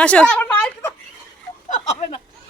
আসো।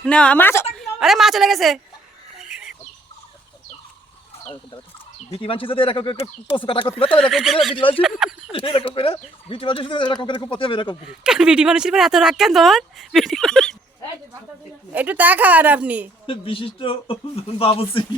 না। মাছ আরে মাছ চলে গেছে। বিটি মানছি যদি এরকম করে কচু কাটা করতে পারতো এরকম করে বিটি মানছি। এরকম করে বিটি মানছি যদি এরকম করে খুব পথে এরকম করে। কেন বিটি মানুষের পরে এত রাগ কেন তোমার? বিটি মানুষ একটু তা খাওয়ার আপনি। বিশিষ্ট বাবুসি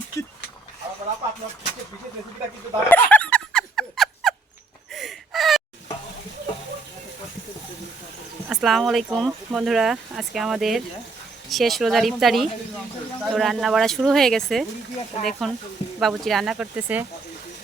আসসালামু আলাইকুম, বন্ধুরা। আজকে আমাদের শেষ রোজার ইফতারি। তো রান্না বাড়া শুরু হয়ে গেছে। দেখুন বাবুচি রান্না করতেছে।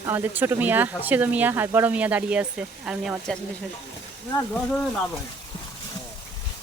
আমাদের ছোট মিয়া সেজো মিয়া আর বড় মিয়া দাঁড়িয়ে আছে, আর উনি আমার শ্বশুর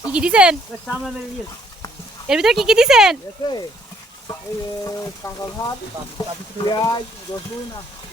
কি কি দিছেন? এর ভিতরে কি কি দিছেন?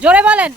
জোরে বলেন।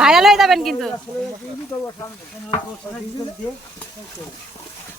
ভাইরাল হয়ে যাবেন কিন্তু।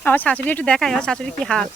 আমার শাশুড়ি একটু দেখায় আমার শাশুড়ি কি হাল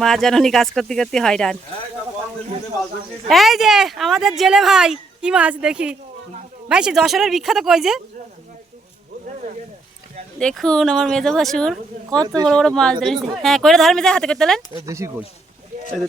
মা জাননি কাজ করতে করতে হয়রান। এই যে আমাদের জেলে ভাই কি মাছ দেখি। ভাই সে যশোরের বিখ্যাত কই যে? দেখুন আমার মেজো ভাসুর কত বড় বড় মাছ ধরেছে। হ্যাঁ কইরা ধরেন মেজে হাতে করতে দেশি কই?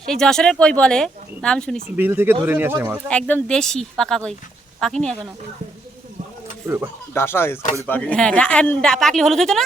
সেই যশোরের কই বলে? নাম শুনেছি। বিল থেকে ধরে নিয়ে আসে আমার। একদম দেশি পাকা কই। পাকিনি এখনও। ডাসা স্কুলে পাখি। হ্যাঁ ডা- আন- ডা- পাকলি হলুদ হইতো না?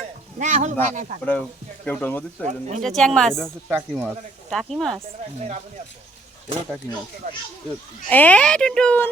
ওটা কেউটার মধ্যে তো এটা চ্যাং মাছ। এটা হচ্ছে টাকি মাছ। টাকি মাছ? এটা টাকি মাছ। এ টুনটুন।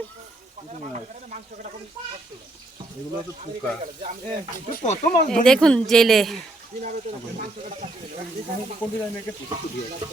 দেখুন জেলে।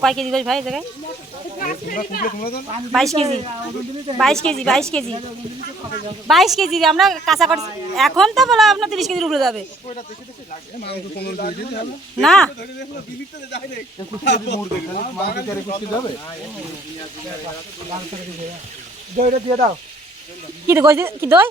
কয় কেজি করে ভাই জায়গায়? বাইশ কেজি। বাইশ কেজি বাইশ কেজি। বাইশ কেজি আমরা কাঁচা করছি এখন তো বলা আপনার তিরিশ কেজির উপরে যাবে। না। কি দই? কি দই?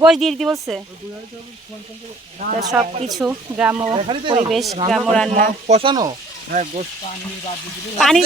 গোশ দিয়ে দিতে বলছে সব কিছু গ্রাম্য পরিবেশ গ্রাম্য রান্না কষানো হ্যাঁ পানি।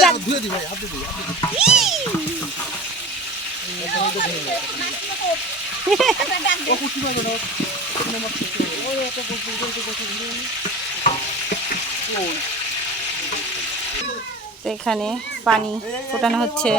তো এখানে পানি ফোটানো হচ্ছে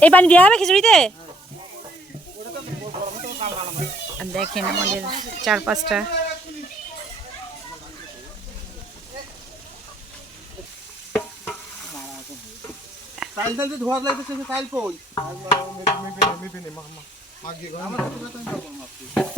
এই পানি দেওয়া হবে খিচুড়িতে দেখেন আমাদের চার পাঁচটা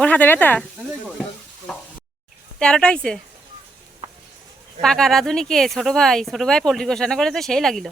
ওর হাতে ব্যথা? তেরোটা হয়েছে পাকা রাঁধুনি কে? ছোট ভাই ছোট ভাই পোল্ট্রি কষানো করে তো সেই লাগিল।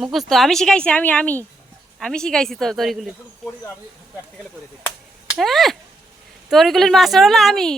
মুখস্থ আমি শিখাইছি আমি আমি। আমি শিখাইছি তো তরিগুলি। হ্যাঁ? তরিগুলির মাস্টার হলো আমি।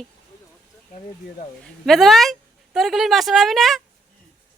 বেদে ভাই তরিগুলির মাস্টার আমি না?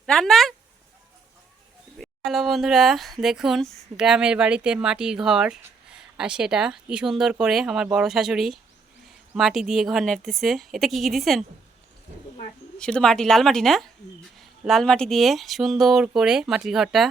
রান্নার? হ্যালো বন্ধুরা দেখুন গ্রামের বাড়িতে মাটির ঘর আর সেটা কি সুন্দর করে আমার বড় শাশুড়ি মাটি দিয়ে ঘর নেপতেছে এতে কি কি দিছেন? শুধু মাটি লাল মাটি না? লাল মাটি দিয়ে সুন্দর করে মাটির ঘরটা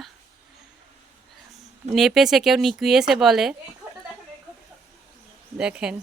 নেপেছে কেউ নিকুয়েছে বলে। দেখেন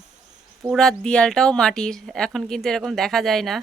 পুরা দিয়ালটাও মাটির। এখন কিন্তু এরকম দেখা যায় না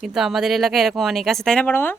কিন্তু আমাদের এলাকায় এরকম অনেক আছে তাই না বড় মা?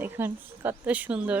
দেখুন কত সুন্দর।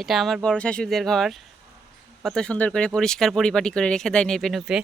এটা আমার বড় শাশুড়িদের ঘর। কত সুন্দর করে পরিষ্কার পরিপাটি করে রেখে দেয় নেপে নুপে।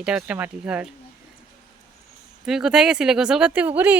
এটাও একটা মাটির ঘর। তুমি কোথায় গেছিলে? গোসল করতে পুকুরি?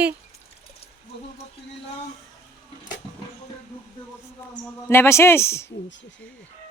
নেবা শেষ?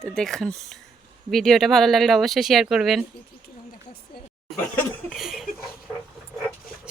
তো দেখুন ভিডিওটা ভালো লাগলে অবশ্যই শেয়ার করবেন।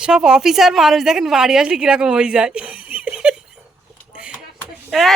সব অফিসার মানুষ দেখেন বাড়ি আসলে কীরকম হয়ে যায়।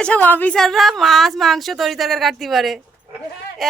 সব অফিসাররা মাছ মাংস তরি তরকারি কাটতে পারে।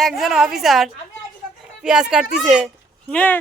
একজন অফিসার পেঁয়াজ কাটতিছে। হ্যাঁ।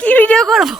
কি ভিডিও করব?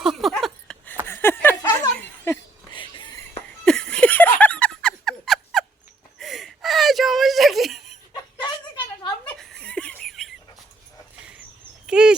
সমস্যা কি?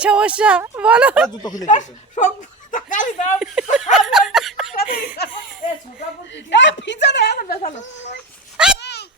সমস্যা? বলো জুতো খুলে গেছে এই যে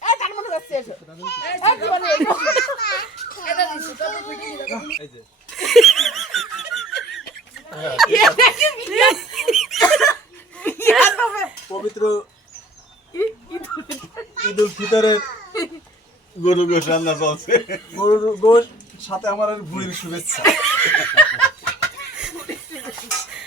পবিত্র ঈদ উল ফিতরের গরু গোশ রান্না চলছে। গরুর গোশ সাথে আমার বুড়ির শুভেচ্ছা।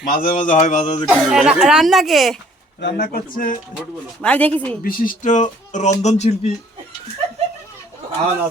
মাঝে মাঝে হয় মাঝে মাঝে রান্না কে? রান্না করছে আমি দেখেছি। বিশিষ্ট রন্ধন শিল্পী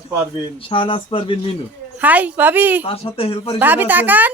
পারবিন শাহনাজ পারবিন মিনু। হাই ভাবি। তার সাথে হেল্পার ভাবি তাকান।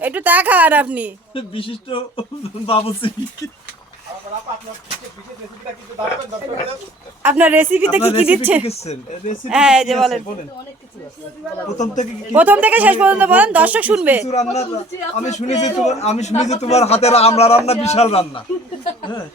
একটু তাকান আপনি। বিশিষ্ট বাবুসি আপনার রেসিপিতে কি হ্যাঁ, যে বলেন। প্রথম থেকে কি- কি- প্রথম থেকে শেষ পর্যন্ত বলেন দর্শক শুনবে। আমি শুনেছি তোমার আমি শুনেছি তোমার হাতের আমরা রান্না বিশাল রান্না। হ্যাঁ।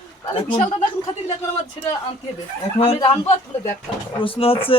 প্রশ্ন হচ্ছে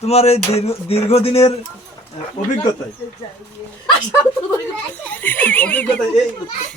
তোমার এই দীর্ঘ- দীর্ঘদিনের আহ, অভিজ্ঞতায়? অভিজ্ঞতায় এই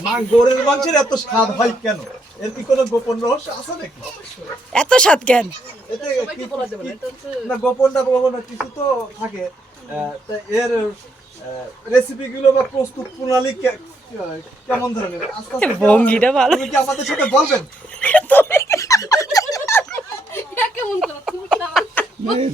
মা- গরুর মাংসের এত স্বাদ হয় কেন? এর কি কোনো গোপন রহস্য আছে নাকি? এত স্বাদ কেন? না গোপনটা গোপন কিছু তো থাকে। এর রেসিপি গুলো বা প্রস্তুত প্রণালী কেমন ধরনের? ভঙ্গিটা ভালো। তুমি কি আমাদের সাথে বলবেন?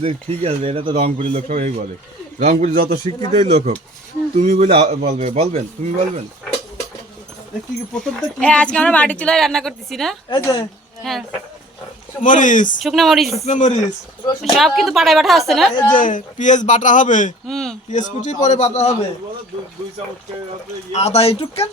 এই ঠিক আছে এটা তো রংপুরের লোক সবাই বলে। রংপুরে যত শিক্ষিত লোক হোক তুমি বলে বলবে বলবেন তুমি বলবেন। এ কি কি প্রথম থেকে কি- আজকে আমরা মাটির চুলায় রান্না করতেছি না? হ্যাঁ। মরিচ শুকনো মরিচ শুকনো মরিচ সব কিন্তু পাটায় বাটা হচ্ছে না? এই যে পেঁয়াজ বাটা হবে। হুম। পেঁয়াজ কুচি পরে বাটা হবে। আদা এইটুক কেন?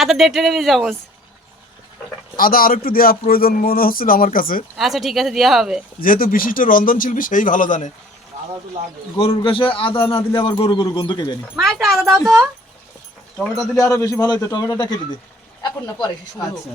আদা দেড় টেবিল চামচ আদা আর একটু দেওয়া প্রয়োজন মনে হচ্ছিল আমার কাছে। আচ্ছা ঠিক আছে দেওয়া হবে। যেহেতু বিশিষ্ট রন্ধন শিল্পী সেই ভালো জানে। গরুর গাছে আদা না দিলে আবার গরু গরু গন্ধ কেবে নি মা একটু আদা দাও তো। টমেটো দিলে আরও বেশি ভালো হতো টমেটোটা কেটে দে। এখন না পরে। আচ্ছা।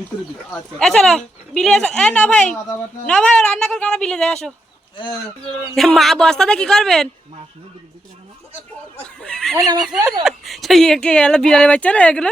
ভিতরে আচ্ছা। এ চলো বিলে এ না ভাই না ভাই রান্না আমরা বিলে যাই আসো। মা বস্তাতে কি করবেন? বাচ্চা না এগুলো।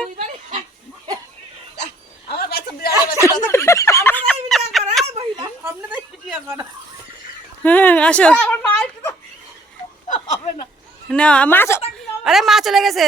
হ্যাঁ আসো। না। মা আরে মা চলে গেছে।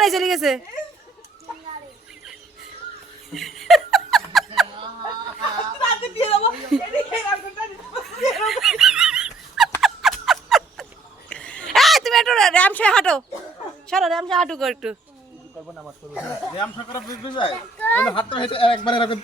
না চলে গেছে। তুমি একটু র্যাম সে হাঁটো। সরো র্যাম সে হাঁটু একটু। করা গেল।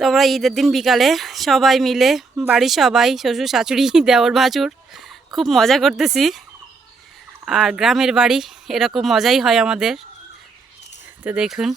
তোমরা ঈদের দিন বিকালে সবাই মিলে বাড়ির সবাই শ্বশুর শাশুড়ি দেওর ভাচুর খুব মজা করতেছি। আর গ্রামের বাড়ি এরকম মজাই হয় আমাদের। তো দেখুন,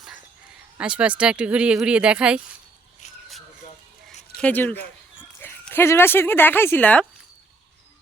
আশপাশটা একটু ঘুরিয়ে ঘুরিয়ে দেখাই। খেজুর খেজুর গাছ সেদিনকে দেখাইছিলাম।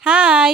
হাই।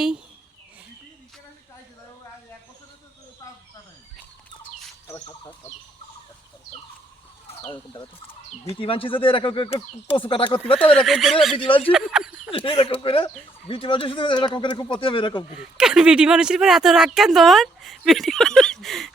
বিটি মানছি যদি এরকম কচু কাটা করতে পারতো এরকম বিটি মানছি এরকম করে। বিটি মানছি শুধু এরকম করে খুব পড়তে হবে এরকম করে। কেন বিটি মানুষের পরে এত রাগ কেন তোমার? বিটি মানুষ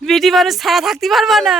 বিটি মানুষ ছাড়া থাকতে পারবা না।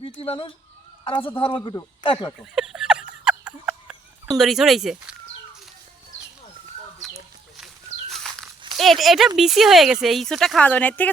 বিটি মানুষ আর আছে ধর্মকুটু একরকম সুন্দরী ছড়াইছে। এটা বিসি হয়ে গেছে ইসোটা খাওয়া না। এর থেকে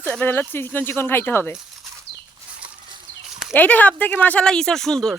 চিকন চিকন খাইতে হবে। এইটা সব থেকে মাসাল্লাহ ইসোর সুন্দর।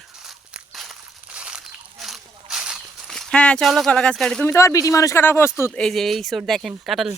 হ্যাঁ চলো কলা গাছ কাটি। তুমি তো আর বিটি মানুষ কাটা প্রস্তুত। এই যে, এই ইসোর দেখেন কাটাল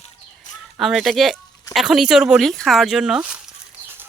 আমরা এটাকে এখন ইচোর বলি খাওয়ার জন্য।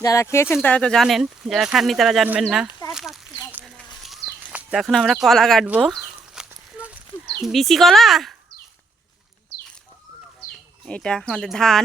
যারা খেয়েছেন তারা তো জানেন, যারা খাননি তারা জানবেন না। এখন আমরা কলা কাটবো। বিচি কলা? এটা আমাদের ধান।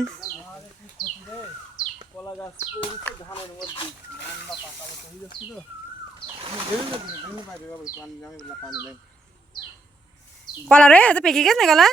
কলা রে তো পেকে গেছে না কলা?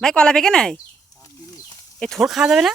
ভাই, কলা পেকে নাই? এ থোর খাওয়া যাবে না?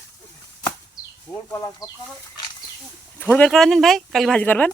থোর বের করান দিন ভাই কাল ভাজি করবেন।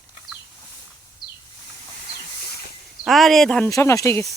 আরে, ধান সব নষ্ট হয়ে গেছে।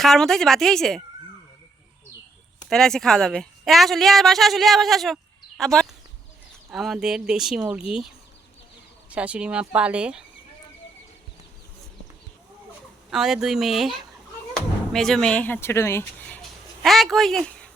খাওয়ার মতো হয়েছে, বাতি হয়েছে? তাহলে আজকে খাওয়া যাবে। এ আসো লিয়া বাসা আসো লিয়া বাসা আসো। আবার আমাদের দেশি মুরগি শাশুড়ি মা পালে। আমাদের দুই মেয়ে মেজো মেয়ে আর ছোটো মেয়ে। হ্যাঁ কই?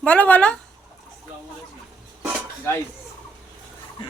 বলো বলো।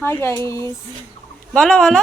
হাই গাইস বলো বলো।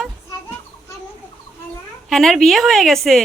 হ্যানার বিয়ে হয়ে গেছে।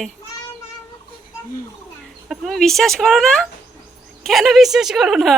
তুমি বিশ্বাস করো না? কেন বিশ্বাস করো না?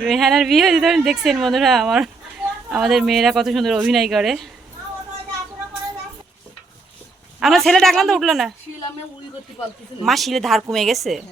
রেহানার বিয়ে হয়েছে তুমি দেখছেন বন্ধুরা আমার আমাদের মেয়েরা কত সুন্দর অভিনয় করে। আমরা ছেলে ডাকলাম তো উঠল না। মা শিলে ধার কমে গেছে।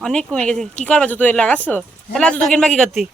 অনেক কমে গেছে। কি করবা জুতো লাগাচ্ছ? তাহলে জুতো কিনবা কি করতি?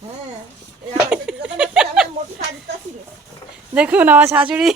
দেখুন আমার শাশুড়ি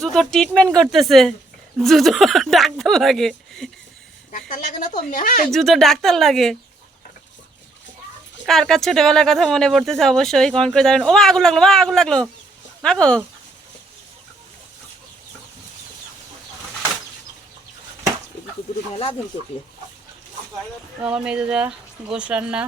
জুতো- ট্রিটমেন্ট করতেছে। জুতো ডাক্তার লাগে। ডাক্তার লাগে না তো হ্যাঁ জুতো ডাক্তার লাগে। কার কার ছোটবেলার কথা মনে পড়তেছে অবশ্যই কমেন্ট করে দাঁড়ান ও মা, আগুন লাগল মা আগুন লাগল। মা গো। আমার মেয়েরা গোশ রান্না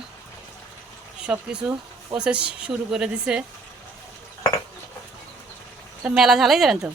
সব কিছু প্রসেস শুরু করে দিছে। তো মেলা ঝালাই যাবেন তো?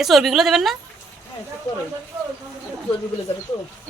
এ চর্বিগুলো দেবেন না?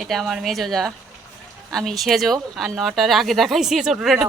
এটা আমার মেজো যা। আমি সেজো আর নটার আগে দেখাইছি ছোটটা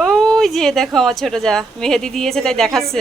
ওই যে দেখো আমার ছোট যা মেহেদি দিয়েছে তাই দেখাচ্ছে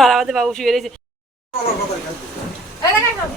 আর আমাদের বাবু শুয়ে রয়েছে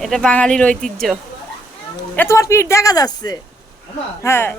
এটা বাঙালির ঐতিহ্য এ তোমার পিঠ দেখা যাচ্ছে হ্যাঁ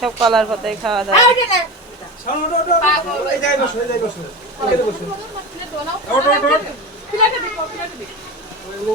সব কলার পাতায় খাওয়া দাওয়া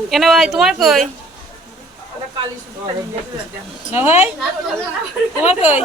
কেন ভাই তোমার কই? না ভাই? তোমার কই।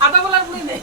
আটা বলার নেই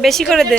বেশি করে দে।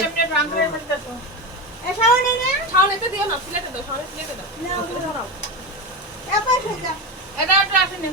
এটা একটা আসেনি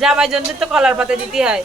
জামাই জন্য তো কলার পাতা দিতে হয়।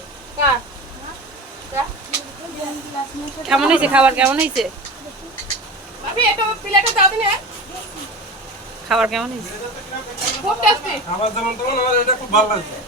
কেমন হয়েছে খাবার? কেমন হয়েছে? ভাবি এটা প্লেটে দাও দিনে। খাবার কেমন হয়েছে?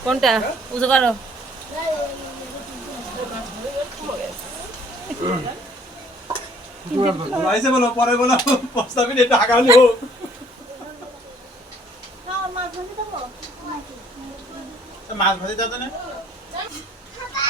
কোনটা? করো। বলো পরে বলো আগালি হোক মাছ ভাজি যাবে না।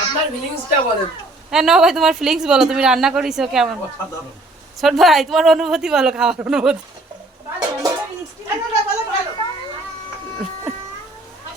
আপনার ফিলিংসটা বলেন। হ্যাঁ না ভাই তোমার ফিলিংস বলো তুমি রান্না করিছো কেমন? ছোট ভাই তোমার অনুভূতি বলো খাওয়ার অনুভূতি।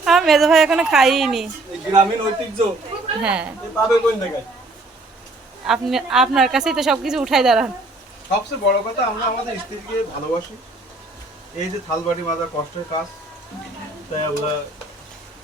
হ্যাঁ মেজো ভাই এখনও খাইনি। এই গ্রামীণ ঐতিহ্য হ্যাঁ। পাবে কোন জায়গায়? আপনি আপনার কাছেই তো সব কিছু উঠাই দাঁড়ান। সবচেয়ে বড় কথা আমরা আমাদের স্ত্রীকে ভালোবাসি। এই যে থালবাটি মাজা কষ্টের কাজ তাই আমরা এইভাবে খাওয়া শুরু করেছি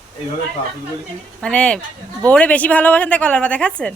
মানে বউরে বেশি ভালোবাসেন তাই কলার পাতা খাচ্ছেন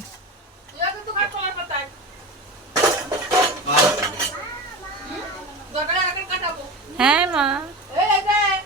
আগে হ্যাঁ মা মনে হয়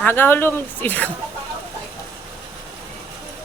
হাগা হলো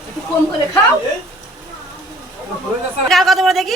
একটু কম করে খাও কত বড় দেখি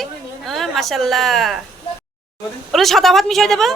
মাসাল্লাহ ওটা শতাভাত মিশাই দেবো?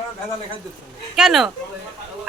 কেন?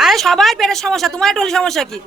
আরে সবাই পেটের সমস্যা, তোমার একটু সমস্যা কি?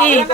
মিশিয়ে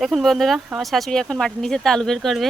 দেখুন বন্ধুরা, আমার শাশুড়ি এখন মাটির নিচে তালু বের করবে।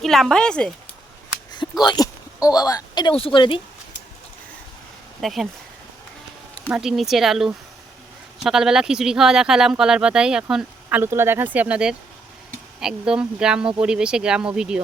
কি লম্বা হয়েছে? কই? ও বাবা এটা উঁচু করে দিই। দেখেন মাটির নিচের আলু। সকালবেলা খিচুড়ি খাওয়া দেখালাম কলার পাতায়। এখন আলু তোলা দেখাচ্ছি আপনাদের। একদম গ্রাম্য পরিবেশে গ্রাম্য ভিডিও।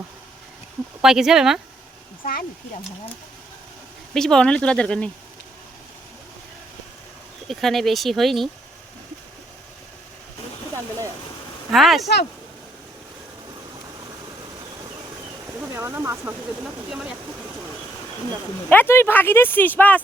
কয় কেজি হবে মা? বেশি বড় হলে তোলার দরকার নেই। এখানে বেশি হয়নি। হাঁস দেখো আমার না মাছ মাংস যদি না তুই আমার একটা কিছু এ তুই ফাঁকি দিচ্ছিস বাস।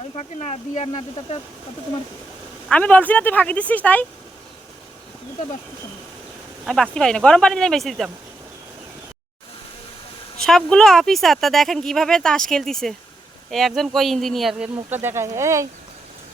আমি ফাঁকি না দিই আর না দিই তাতে তাতে তোমার? আমি বলছি না তুই ফাঁকি দিচ্ছিস তাই? আমি বাঁচতে পারি না গরম পানি দিলে বেশি দিতাম। সবগুলো অফিসার তা দেখেন কীভাবে তাস খেলতিছে। এই একজন কই ইঞ্জিনিয়ার এর মুখটা দেখায় এই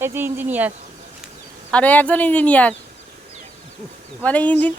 এই যে ইঞ্জিনিয়ার আর একজন ইঞ্জিনিয়ার মানে ইঞ্জিন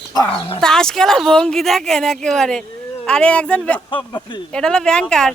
তাস খেলার ভঙ্গি দেখেন একেবারে। আরে একজন এটা হলো ব্যাংকার।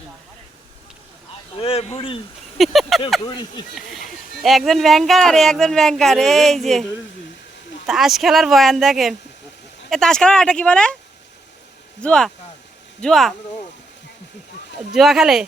একজন ব্যাংকার আর একজন ব্যাংকার এই যে। তাস খেলার বয়ান দেখেন। এ তাস খেলার আরেকটা কি বলে? জুয়া। জুয়া। জুয়া খেলে।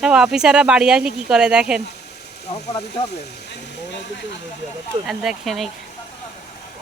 সব অফিসাররা বাড়ি আসলে কি করে দেখেন? দেখেন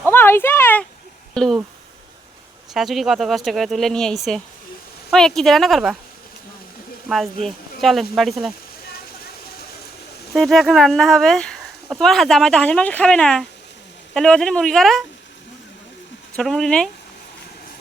ও মা হয়েছে আলু। শাশুড়ি কত কষ্ট করে তুলে নিয়ে আইছে। ওই কি দিয়ে রান্না করবা? মাছ দিয়ে। চলেন বাড়ি চলেন। তো এটা এখন রান্না হবে। ও তোমার জামাই তো হাঁসের মাংস খাবে না? তাহলে ওখানে মুরগি করা? ছোট মুরগি নেই?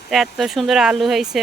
তো এত সুন্দর আলু হয়েছে।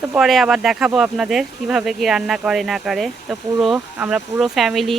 তো পরে আবার দেখাবো আপনাদের কীভাবে কি রান্না করে না করে। তো পুরো আমরা পুরো ফ্যামিলি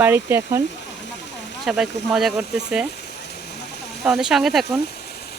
বাড়িতে এখন সবাই খুব মজা করতেছে। তো আমাদের সঙ্গে থাকুন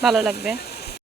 ভালো লাগবে।